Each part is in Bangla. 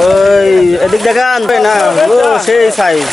ওই এদিক দেখান। না ও সেই সাইজ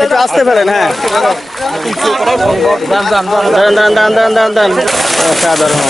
একটু আসতে পারেন হ্যাঁ। দাঁড়ান দাঁড়ান দাঁড়ান দাঁড়ান দাঁড়ান দাঁড়ান। সাধারণ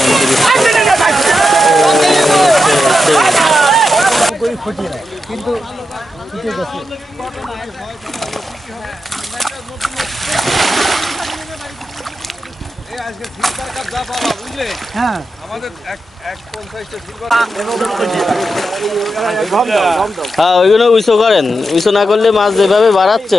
হ্যাঁ। ওইগুলো উইসো করেন। উইসো না করলে মাছ যেভাবে বাড়াচ্ছে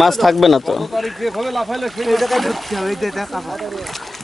মাছ থাকবে না তো।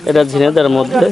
এটা ঝিনেদার মধ্যে।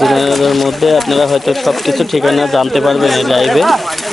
ঝিনেদার মধ্যে আপনারা হয়তো সব কিছু ঠিকানা জানতে পারবেন এই লাইভে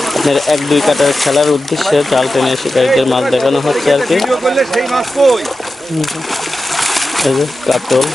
আপনার এক দুই কাটার খেলার উদ্দেশ্যে জাল টেনে শিকারীদের মাছ দেখানো হচ্ছে আর কি। এই যে কাতল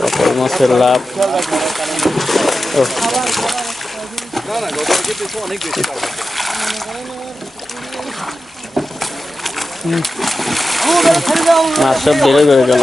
কাতল মাছের লাভ। মাছ সব বেড়ে বেড়ে গেল।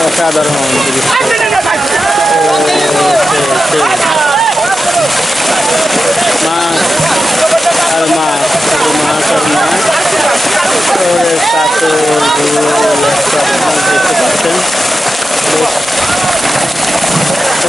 অসাধারণ মাছ আর মাছ শুধু মাছ আর মাছ ওরে কাতল গুল সব মাছ দেখতে পাচ্ছেন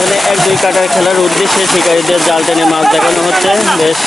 এখানে এক, দুই কাটার খেলার উদ্দেশ্যে শিকারীদের জাল টেনে মাছ দেখানো হচ্ছে। বেশ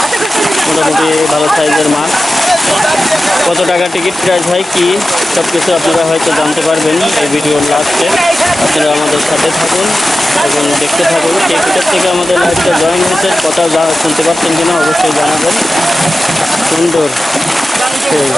মোটামুটি ভালো সাইজের মাছ। কত টাকা টিকিট প্রাইস হয়, কি সব কিছু আপনারা হয়তো জানতে পারবেন এই ভিডিওর লাস্টে। আপনারা আমাদের সাথে থাকুন এবং দেখতে থাকুন কে থেকে আমাদের লাইভটা জয়েন হয়েছে, কথা শুনতে পাচ্ছেন কিনা অবশ্যই জানাবেন। সুন্দর। সেই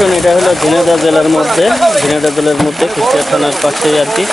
লোকেশন এটা হলো ঝিনাইদহ জেলার মধ্যে। ঝিনাইদহ জেলার মধ্যে কুষ্টিয়া থানার পাশেই আর কি।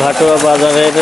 ভাটোয়া বাজারের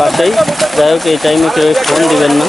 পাশেই। যাই হোক, এই টাইমে কেউ ফোন দিবেন না।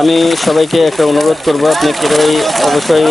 আমি সবাইকে একটা অনুরোধ করব, আপনি কেউই অবশ্যই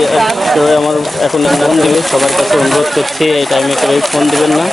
কেউ আমার এখন ফোন দিবে সবার কাছে অনুরোধ করছি, এই টাইমে কেউই ফোন দিবেন না।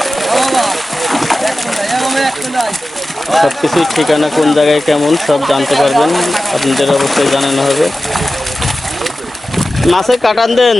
সব কিছুই ঠিকানা কোন জায়গায় কেমন সব জানতে পারবেন। আপনাদের অবশ্যই জানানো হবে। মাছে কাটান দেন।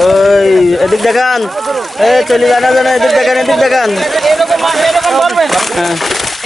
ওই এদিক দেখান। এ চলে জানা জানা এদিক দেখান এদিক দেখান।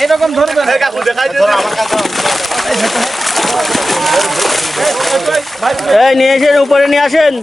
এরকম ধরবেন এই নিয়ে আসেন উপরে নিয়ে আসেন।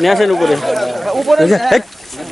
নিয়ে আসেন উপরে। এই,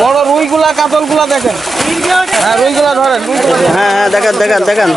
বড় রুইগুলা কাতলগুলা দেখেন হ্যাঁ রুইগুলা ধরেন হ্যাঁ হ্যাঁ দেখান দেখান দেখান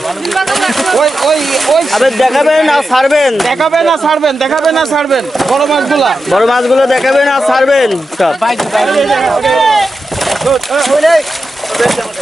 ওই ওই ওই দেখাবেন আর ছাড়বেন দেখাবেন না ছাড়বেন দেখাবেন না ছাড়বেন বড় মাছগুলা বড় মাছগুলো দেখাবেন আর ছাড়বেন সব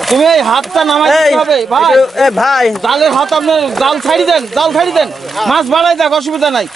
তুমি এই হাতটা নামাই হবে ভাই ভাই জালের হাত আপনি জাল ছাড়ি দেন জাল ছাড়ি দেন মাছ বাড়াই দেখ অসুবিধা নাই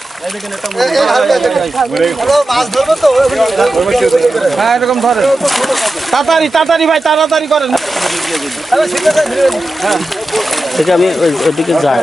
হ্যাঁ এরকম তাড়াতাড়ি তাড়াতাড়ি ভাই তাড়াতাড়ি করেন। থেকে আমি ওইদিকে যাই।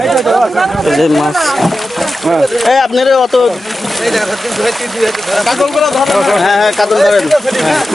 যে মাছ। এই আপনারা অত হ্যাঁ হ্যাঁ কাতল ধরেন। হ্যাঁ।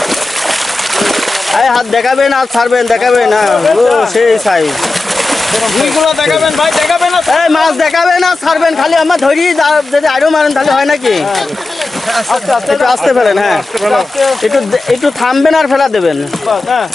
হাত দেখাবেন আর ছাড়বেন দেখাবেন হ্যাঁ। ও সেই সাইজ। রুইগুলো দেখাবেন ভাই দেখাবেন না। এই মাছ দেখাবেন আর ছাড়বেন খালি আমার ধরি যা- যদি আরও মারেন তাহলে হয় নাকি? একটু আসতে ফেলেন হ্যাঁ। একটু একটু থামবেন আর ফেলা দেবেন। হ্যাঁ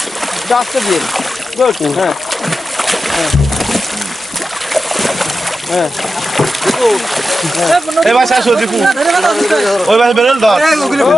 একটু দিন। গুড হ্যাঁ। এবার শেষ দীপু। ওই ভাই বেরোল ধর। ও,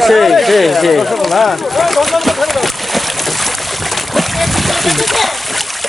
সেই সেই সেই কাতল কাতল এই এটা সালা এটা সালা গ্লাসটা আপনার দাদা। এটা সালা এটা সালা তা বেরোল না না নিচে ছাড়েন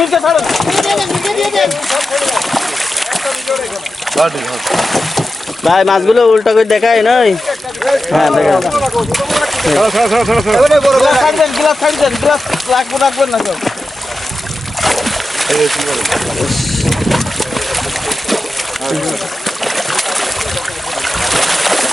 নিচে ছাড়েন ভাই মাছগুলো উল্টা করে দেখায় নয় হ্যাঁ রাখবেন না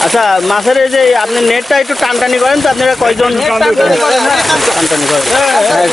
আচ্ছা মাছের এই যে আপনি নেটটা একটু টানটানি করেন তো আপনারা কয়জন টানটানি করেন, হ্যাঁ। করেন। হ্যাঁ,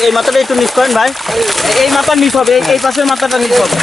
এই মাথাটা একটু মিস করেন ভাই। এই মাথা নিতে হবে এই- পাশের মাথাটা নিতে হবে।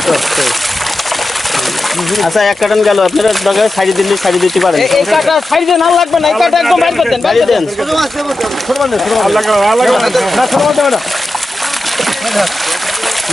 আচ্ছা এক কাটান গেল আপনারা দরকার সাইড দিলে সাইড দিতে পারেন। এই- কাটা সাইড দেন আর লাগবে না এই কাটা একদম বাইর করে দেন বাইর দেন।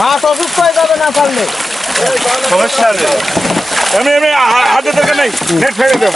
মাছ অসুস্থ হয়ে যাবে না সমস্যা নেই। এমনি এমনি হাতে দরকার নেই। নেট ফেলে দাও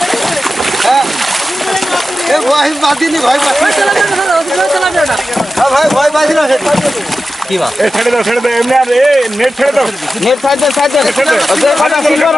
এ ছেড়ে দাও ছেড়ে দাও এমনি আর এ নেট ছেড়ে দাও। নেট সাইড দেন সাইড যে কটা সিলভার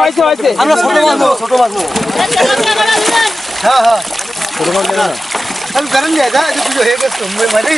আমরা ছোট মাছ নেব, ছোট মাছ নেব।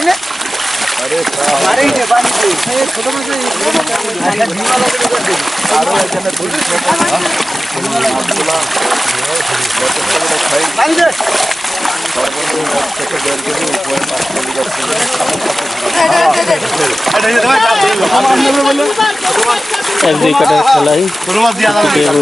যে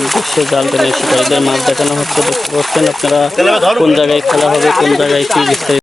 উদ্দেশ্যে জাল টেনে শিকারীদের মাছ দেখানো হচ্ছে। দেখতে পাচ্ছেন আপনারা কোন জায়গায় খেলা হবে, কোন জায়গায় কি বিস্তারিত